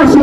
ভালোবাসি।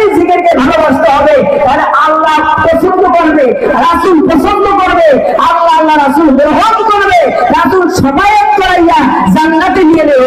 এই জিকিরকে ভালোবাসতে হবে। তাহলে আল্লাহ পছন্দ করবে, রাসুল পছন্দ করবে, আল্লাহ আল্লাহ রাসুল গ্রহণ করবে। রাসুল সবাই করাইয়া জান্নাতে নিয়ে নেবে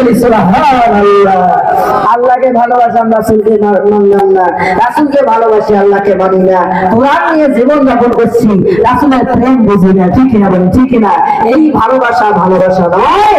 আল্লাহকে রাসুলকে মানলাম না। রাসুলকে ভালোবাসি, আল্লাহকে মানি না। কোরআন নিয়ে জীবন যাপন করছি, রাসুলের প্রেম বুঝি না, ঠিক ঠিক এই ভালোবাসা ভালোবাসা নয়।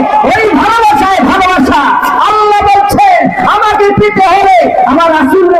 ভালোবাসায় ভালোবাসা। আল্লাহ বলছেন, আমাকে পেতে হলে আমার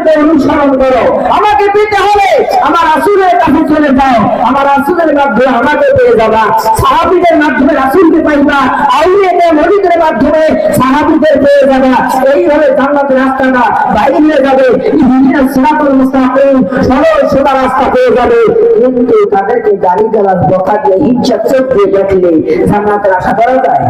রাসুলকে অনুসরণ করো। আমাকে পেতে হলে আমার রাসুলের কাছে চলে যাও। আমার রাসুলের মাধ্যমে আমাকে পেয়ে যাবা। সাহাবিদের মাধ্যমে রাসুলকে পাইবা। আউলিয়াদের মরিদের মাধ্যমে সাহাবিদের পেয়ে যাবা। এইভাবে জান্নাতের রাস্তাটা। বাইরে যাবে। ইহুদিরা সিরাতুল মুস্তাকিম সরল সোজা রাস্তা পেয়ে যাবে। কিন্তু তাদেরকে গাড়ি গালাজ, বকা দিয়ে ইচ্ছা চোখ দিয়ে দেখলে জান্নাতের আশা করা যায়।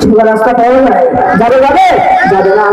সোজা রাস্তা পাওয়া যায়। যাবে যাবে? যাবে না।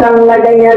কান লাগাইয়া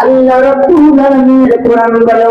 আল্লাহ রাব্বুল কোরআন বলে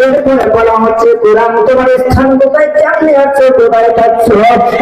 এরপরে বলা হচ্ছে, কোরআন তোমার স্থান কোথায়? কেমনে আছে? কোথায়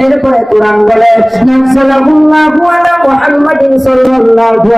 এরপরে কোরআন বলে নাসালাহুল্লাহু আলা মুহাম্মাদিন সাল্লাল্লাহু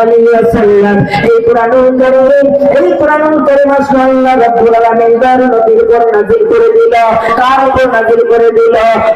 এই কোরআনুল কারীম এই কোরআনুল কারীম আসলে আল্লাহ রাব্বুল আলামিন তার নবীর উপর নাযিল করে দিল কার উপর নাযিল করে দিল।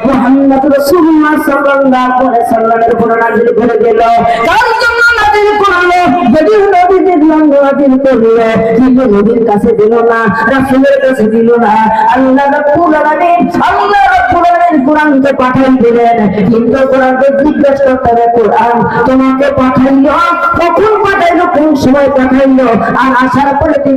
মুহাম্মদ রাসূলুল্লাহ সাল্লাল্লাহু আলাইহি ওয়াসাল্লামের উপর নাযিল করে দিল। কার জন্য নাযিল করল যদি নবী দেখলাম নাযিল করল, কিন্তু নবীর কাছে দিল না, রাসূলের কাছে দিল না। আল্লাহ রাব্বুল আলামিন, আল্লাহ রাব্বুল কোরআনকে পাঠাই দিলেন। কিন্তু কোরআনকে করতে হবে, কোরআন তোমাকে পাঠাইলো? কখন পাঠাইলো? কোন সময় পাঠাইলো? আর আসার পরে তুই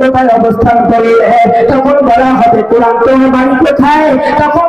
কোথায় অবস্থান করলে তখন বলা হবে, কোরআন তোমার বাড়ি কোথায়? তখন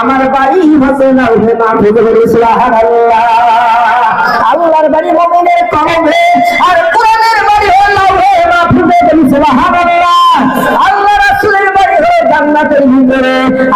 আমার বাড়ি হচ্ছে লাউহে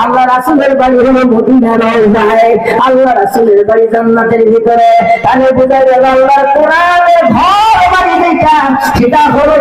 আল্লাহ রাসূলের বাড়ি হলো মদিনার রওজায় আল্লাহ রাসূলের বাড়ি জান্নাতের ভিতরে। তাহলে বোঝা গেল আল্লাহর কোরআনের ঘর বাড়ি যেটা সেটা হলো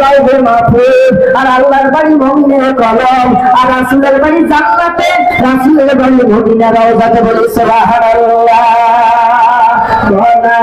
মাহফুজ আর আল্লাহর বাড়ি মুমিনের কলম। আর রাসূলের বাড়ি জান্নাতে। রাসূলের বাড়ি মদিনার রওজাতে বলি সুবহানাল্লাহ।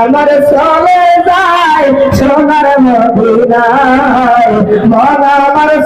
আমার চলে যায় সোনার মদিনায়। মন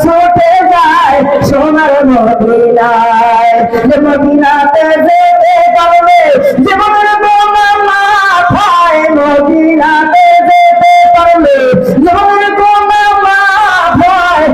ছুটে যায় সোনার মদিনায়। যে মদিনাতে যেতে পারবে, জীবনের বোমা মাথায় মদিনাতে যেতে পারবে। জীবনের বোমা মাথায়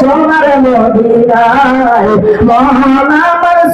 সোনার মদিনায়।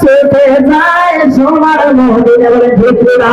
ছুটে যায়, সোনার মদিনা বলে ঠিক না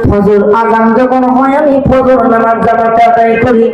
ফজর আগাম যখন হয়, আমি ফজর নামাজ জামাতে আদায় করি।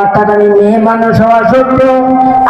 অর্থাৎ আমি মেয়ে মানুষ হওয়া সত্ত্বেও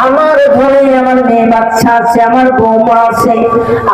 আমার ঘরে আমার মেয়ে বাচ্চা আছে, আমার বৌমা আছে,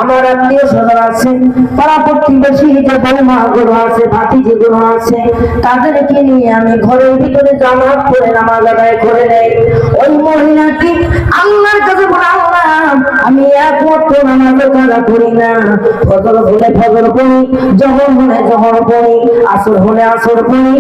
আমার আত্মীয় স্বজন আছে, পাড়া প্রতিবেশী যে বৌমা গুলো আছে, ভাতিজি গুলো আছে, তাদেরকে নিয়ে আমি ঘরের ভিতরে জামাত করে নামাজ আদায় করে নেই। ওই মহিলাটি আল্লাহর কাছে আমি এক ওয়াক্ত নামাজ করি না। ফজর হলে ফজর পড়ি জহর হলে জহর পড়ি আসর হলে আসর পড়ি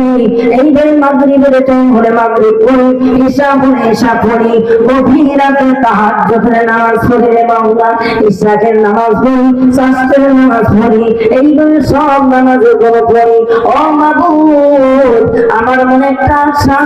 এইভাবে মাগরিবের টাইম হলে মাগরিব পড়ি ঈশা হলে ঈশা পড়ি গভীর রাতে তাহাজ্জুদের নামাজ পড়ি রে মাওলা ইশরাকের নামাজ পড়ি শাস্ত্রের নামাজ পড়ি এইভাবে সব নামাজগুলো পড়ি ও মাবুদ আমার মনে একটা আশা,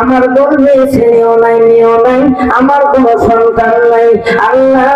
আমার গর্বে ছেলেও নাই মেয়েও নাই, আমার কোনো সন্তান নাই। আল্লাহ,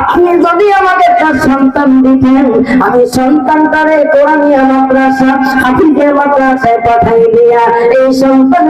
আপনি যদি আমাকে একটা সন্তান দিতেন, আমি সন্তানটারে কোরআনিয়া মাদ্রাসা হাফিজের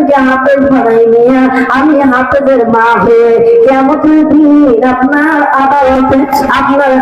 দিয়া নিয়া আমি হাফেজের মা হয়ে কেমন দিন আপনার আদালতে, আপনার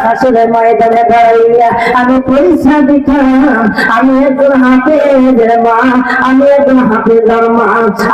পরীক্ষা দিতাম, আমি একজন হাফেজের মা, আমি একজন হাফেজ মা।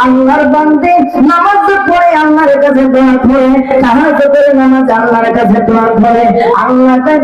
আল্লাহর বান্দে নামাজ পড়ে আল্লাহর কাছে দোয়া করে তাহাজ করে নামাজ আল্লাহর কাছে দোয়া করে। আল্লাহ তাই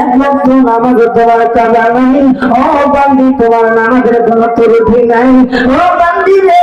একমাত্র নামাজ তোমার কাজা নাই ও বান্দি তোমার নামাজের কোনো ত্রুটি নাই। ও বান্দি রে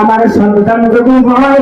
আমার সন্তান যদি হয়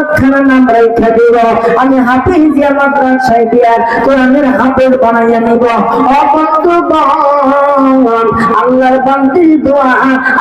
একখানা নাম রেখা দিব। আমি হাফিজ দিয়া মাদ্রাসায় দিয়া কোরআনের হাফেজ বানাইয়া নিব। আল্লাহর বান্দির দোয়া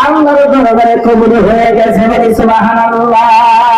আল্লাহর দরবারে কবুল হয়ে গেছে সুবহানাল্লাহ।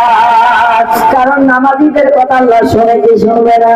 কারণ নামাজিদের কথা আল্লাহ শুনে কি শুনবে না?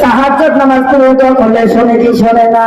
সাহায্য নামাজ পড়ে করলে শুনে কি শোনে না?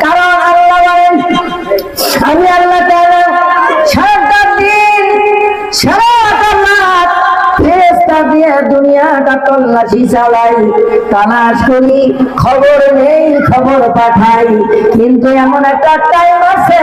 কারণ আল্লাহ বলেন, আমি আল্লাহ সারাটা দিন ফেরেশতা দিয়ে দুনিয়াটা তল্লাশি চালাই। তালাশ করি, খবর নেই, খবর পাঠাই। কিন্তু এমন একটা টাইম আছে,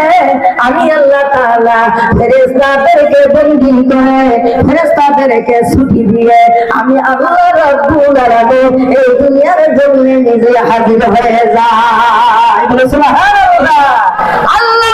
আমি আল্লাহ তাআলা ফেরেশতাদেরকে বন্দী করে, ফেরেশতাদেরকে ছুটি দিয়ে আমি আল্লাহ রব্বুল আলামিন এই দুনিয়ার জন্য নিজে হাজির হয়ে যাই। বলে সুবহানাল্লাহ। আল্লাহ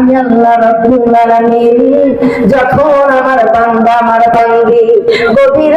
আমি আল্লাহ রব্বুল আলামিন যখন আমার বান্দা আমার বান্দি গভীর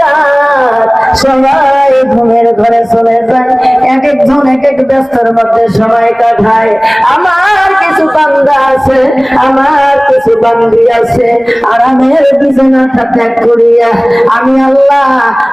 সবাই ঘুমের ঘরে চলে যায়। এক একজন এক এক ব্যস্তর মধ্যে সময় কাটায়। আমার কিছু বান্দা আছে, আমার কিছু বান্দি আছে। আরামের বিছানাটা ত্যাগ করিয়া আমি আল্লাহ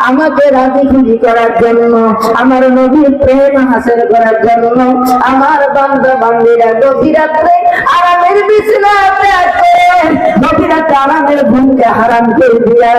আমাকে রাজি খুশি করার জন্য, আমার নবীর প্রেম হাসিল করার জন্য, আমার বান্দা বান্দিরা গভীর রাত্রে আরামের বিছানা ত্যাগ করে ঘুমকে হারাম করে দিয়া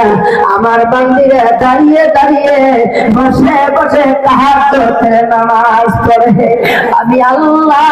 আমার বান্দিরা দাঁড়িয়ে দাঁড়িয়ে বসে বসে তাহাজ্জুদের নামাজ পড়ে। আমি আল্লাহ,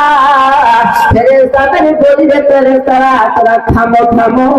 ফেরেশতাদের বলি রে ফেরেশতারা তোরা থামো থামো।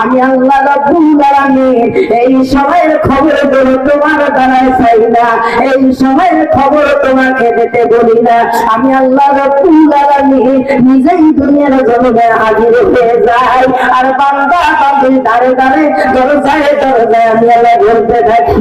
আমি আল্লাহ রাব্বুল আলামিন, এই সময়ের খবরগুলো তোমার দ্বারাই চাই না, এই সময়ের খবর তোমাকে দিতে বলি না। আমি আল্লাহ রাব্বুল আলামিন, নিজেই দুনিয়ার জগতে হাজির হয়ে যাই। আর বান্দা বান্দির দাঁড়ে দাঁড়ে দরজায় দরজায় আমি আল্লাহ বলতে থাকি।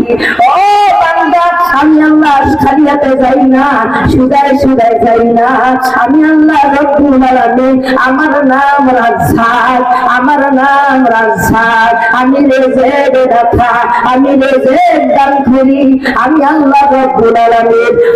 ও বান্দা আমি আল্লাহ খালি হাতে যাই না, সুদায় সুদায় যাই না। আমি আল্লাহ আলামিন, আমার নাম রাজ্জাক, আমার নাম রাজ্জাক। আমি রেজে বেদাতা, আমি রেজে দান করি আমি আল্লাহ রব্বুল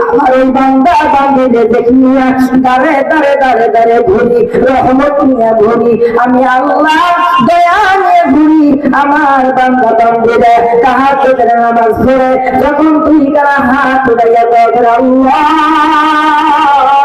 আমার ওই বান্দা বান্দিদের দেখিয়া দাঁড়ে দাঁড়ে দাঁড়ে দাঁড়ে ঘুরি, রহমত নিয়ে ঘুরি। আমি আল্লাহ দয়া নিয়ে ঘুরি, আমার বান্দা বান্দিরা তাহার নামাজ পড়ে, যখন তুই তারা হাত আল্লাহ।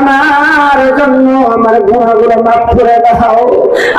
আমার জন্য আমার গুণাগুলো মাফ করে দাও।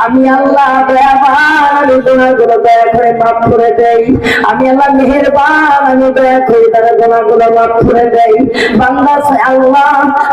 আমি আল্লাহ দয়াবান আমি গুণাগুলো দয়া করে মাফ করে দেই। আমি আল্লাহ মেহেরবান, আমি দয়া করে তার গুণাগুলো মাফ করে দেই। বাংলা আল্লাহ,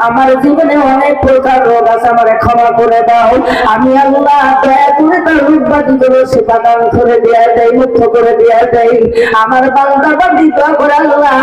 আমার জীবনে অনেক প্রকার রোগ আছে, আমার ক্ষমা করে দাও। আমি আল্লাহ দয়া করে তার রূপবাদী গুলো সেবা দান করে দেয়া দেয় মুক্ত করে দেয়া দেয় আমার বান্দা, বান্দি, দয়া করে আল্লাহ,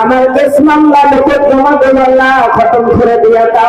আমার কেস মামলা লোকে তোমাদের আল্লাহ খতম করে দিয়া দাও।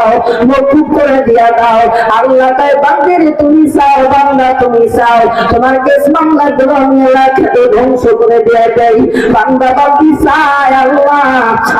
মকুব করে দিয়া দাও। আল্লাহ তাই বান্দির, তুমি চাও, বান্দা তুমি চাও। তোমার কেস মামলা আল্লাহ খেতে ধ্বংস করে দিয়া দেই বান্দা বান্দি চাই আল্লাহ,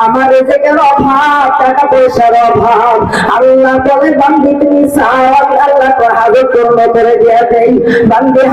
আমার রেজেকের অভাব, টাকা পয়সার অভাব। আল্লাহ বলে, বান্দি তুমি চাও, আমি আল্লাহ তো হাজর পূর্ণ করে দিয়া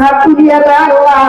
হাত দেয় আল্লাহ,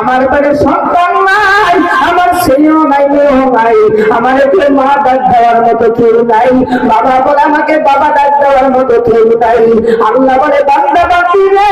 আমার সন্তান নাই, আমার ছেলেও নাই, মেয়েও নাই, আমার মা ডাক দেওয়ার মতো কেউ নাই। বাবা বলে, আমাকে বাবা ডাক দেওয়ার মতো কেউ নাই আল্লাহ বলে, বান্দা, বাকি রে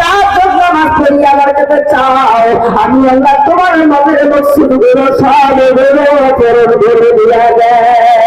তার জন্য আমার করি, আমার কাছে চাও। আমি আল্লাহ তোমার মতের মসজিদগুলো সবগুলো করে দিয়ে দেয়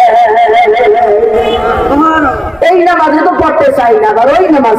এই নামাজে তো পড়তে চাই না, আবার ওই নামাজ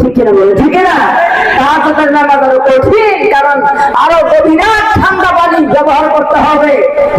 ঠিক কিনা বলে? ঠিক না তাহাজের নামাজ আরও কঠিন, কারণ আরও গভীরাত ঠান্ডা পানি ব্যবহার করতে হবে।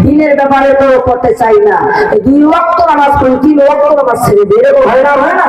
দিনের ব্যাপারে তো পড়তে চাই না। দুই ওয়াক্ত নামাজ তিন ওয়াক্ত নামাজ ছেড়ে হয় না হয় না?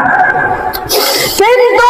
কিন্তু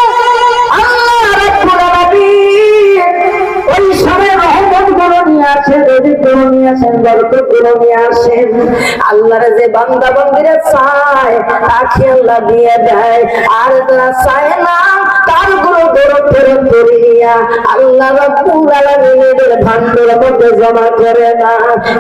আসেন বরকত নিয়ে আসেন। আল্লাহর যে বান্দা বান্দিরা চায়, তাকে আল্লাহ দিয়ে দেয়। আর যারা চায় না, তারগুলো করে নিয়া আল্লাহ ভান্ডারের মধ্যে জমা করে না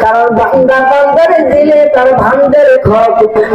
কারণ বান্দা বান্দারে দিলে তার ভান্ডারে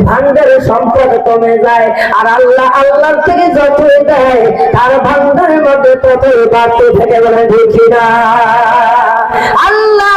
ভান্ডারে সম্পদ কমে যায়। আর আল্লাহ আল্লাহর থেকে যতই দেয়, তার ভান্ডারের মধ্যে ততই বাড়তে থাকে বলে দেখি না। আল্লাহ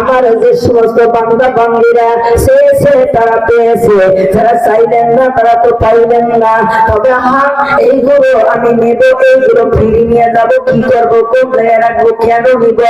আমার যে সমস্ত বান্দা বান্দিরা চেয়েছে, তারা পেয়েছে। যারা চাইলেন না, তারা তো পাইলেন না। তবে হ্যাঁ এইগুলো আমি নেব, এইগুলো ফিরিয়ে নিয়ে যাব। কি করব জায়গায় রাখব, কেন নিব?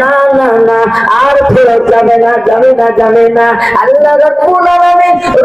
না না না, আর ফেরত যাবে না যাবে না যাবে না। আল্লাহ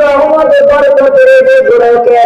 রহমতে বরকতের এগুলোকে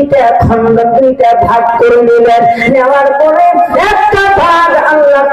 দুইটা খণ্ড দুইটা ভাগ করে নিলেন। নেওয়ার পরে একটা ভাগ আল্লাহ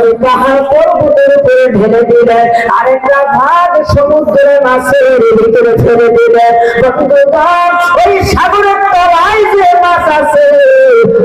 ওই পাহাড় পর্বতের উপরে ঢেলে দিলেন। আরেকটা ভাগ সমুদ্রের মাছের ভিতরে ফেলে দিলেন। ওই সাগরের তলায় যে মাছ আছে,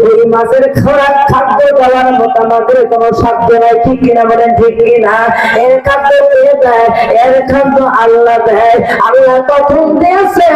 ওই মাছের খোরাক খাদ্য দেওয়ার মতো আমাদের কোনো সাধ্য নাই। ঠিক কিনা বলেন, ঠিক কিনা? এর খাদ্য কে দেয়? এর খাদ্য আল্লাহ দেয়। আল্লাহ কখন দিয়েছে?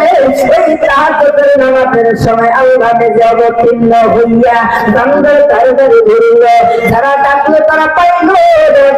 ওই তাহাজ্জুদের নামাজের সময় আল্লাহ নিজে অবতীর্ণ হইয়া দান্দার তাড়াতাড়ি ধরিল যারা ডাকলো, তারা পাইলো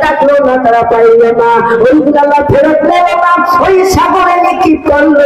ডাকলো না, তারা পাইলো না। ওইগুলো আল্লাহ ফেরত দেয় না। ওই সাগরে নিক্ষিপ করল।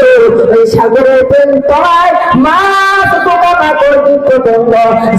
ওই সাগরের প্রেম তলায় মাছ পোকা মাকড় কীট পতঙ্গ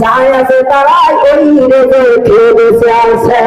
যাই আছে তারাই ওই রেগে খেয়ে বসে আছে।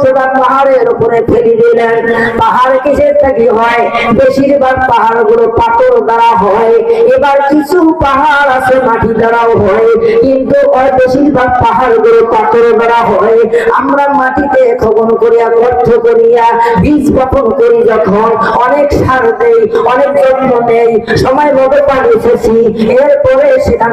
অংশটা পাহাড়ের উপরে ফেলে দিলেন। পাহাড় কিসের থেকে হয়? বেশিরভাগ পাহাড়গুলো পাথর দ্বারা হয়। এবার কিছু পাহাড় আছে মাটি দ্বারাও হয়, কিন্তু বেশিরভাগ পাহাড়গুলো পাথর দ্বারা হয়। আমরা মাটিতে খবন করিয়া, গর্ত করিয়া, বীজ বপন করি যখন। অনেক সার দেই, অনেক যত্ন নেই, সময় মতো পানি সেচি এরপরে সেখান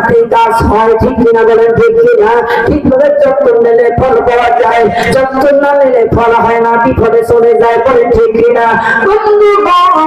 থেকে গাছ হয়, ঠিক কিনা বলেন, ঠিক কিনা? ঠিকভাবে যত্ন নিলে ফল পাওয়া যায়। যত্ন না নিলে ফল হয় না বিফলে চলে যায় বলেন ঠিক কিনা? বন্ধুগণ,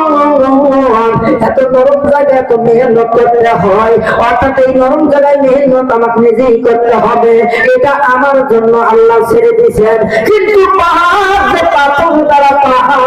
এত নরম জায়গায় এত মেহনত করতে হয়। অর্থাৎ এই নরম জায়গায় মেহনত আমাকে নিজেই করতে হবে। এটা আমার জন্য আল্লাহ ছেড়ে দিয়েছেন। কিন্তু পাহাড় পাথর দ্বারা পাহাড়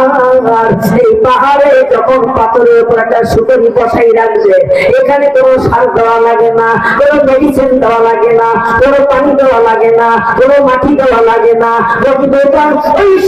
এই পাহাড়ে যখন পাথরের উপর একটা সুতরি বসাই রাখবে এখানে কোনো সার দেওয়া লাগে না কোনো মেডিসিন দেওয়া লাগে না কোনো পানি দেওয়া লাগে না কোনো মাটি দেওয়া লাগে না। বন্ধুগণ,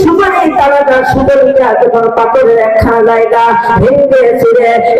সুতরি তারাটা পাথরের একখানা জায়গা ভেঙে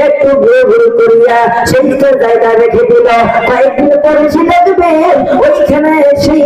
একটু ঘুরে ঘুরে করিয়া সেই জায়গা রেখে দিল। পরে ওইখানে সেই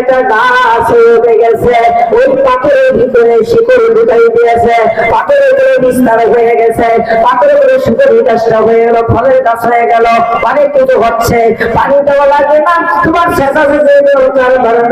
একটা গাছ হয়ে গেছে। ওই পাথরের ভিতরে শিকড় ঢুকাই দিয়েছে। পাথরের বিস্তার হয়ে গেছে। পাথরের সুতরি গাছটা হয়ে গেল, ফলের গাছ হয়ে গেল। পানি কিছু হচ্ছে। পানি দেওয়া লাগে না। তোমার শেষা শেষে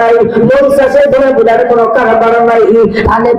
নাই। ধরে বোঝার কোনো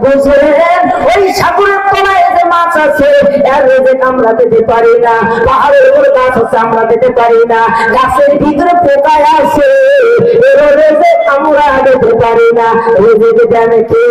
বুঝলেন ওই সাগরের তলায় যে মাছ আছে, এর আমরা পারি না। পাহাড়ের উপর গাছ আছে, আমরা পারি না। গাছের ভিতরে পোকায় আছে এর আমরা পারি না। দেন কে?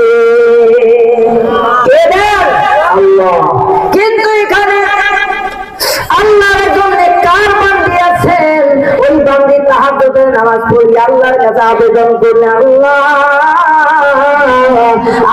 কিন্তু এখানে আল্লাহর জন্য কার বান্দি আছেন। ওই বান্দি তাহাজ্জুদের নামাজ পড়ি আল্লাহর কাছে আবেদন আল্লাহ।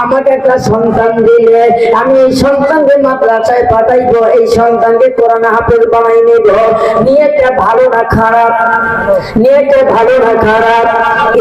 আমাকে একটা সন্তান দিলে, আমি এই সন্তানকে মাদ্রাসায় পাঠাইবো, এই সন্তানকে কোরআন হাফেজ বানাই নেব। নিয়েটা ভালো না খারাপ? নিয়েটা ভালো না খারাপ?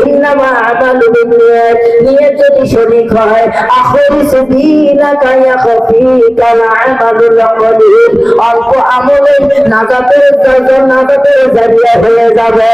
ইন্নামা আমালু বিনিয়াত, নিয়ত যদি সঠিক হয় আখরিস দীনাকা ইয়াখফিকা আমালুল কলিল। অল্প আমলে নাজাতের দরজা নাজাতের জারিয়া হয়ে যাবে।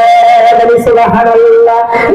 সুবহানাল্লাহ।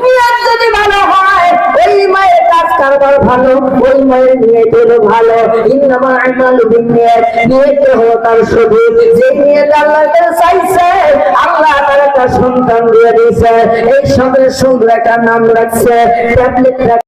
নিয়ত যদি ভালো হয়, ওই মায়ের কাজ কারবার ভালো, ওই মায়ের নিয়ে হলো ভালো। ইন্নামা আমালু নিয়ত হলো তার শুধু যে নিয়ত আল্লাহ তাআলা চাইছে, আল্লাহ তার একটা সন্তান দিয়ে দিয়েছে। এই সন্তানের সুন্দর একটা নাম রাখছে, ট্যাবলেট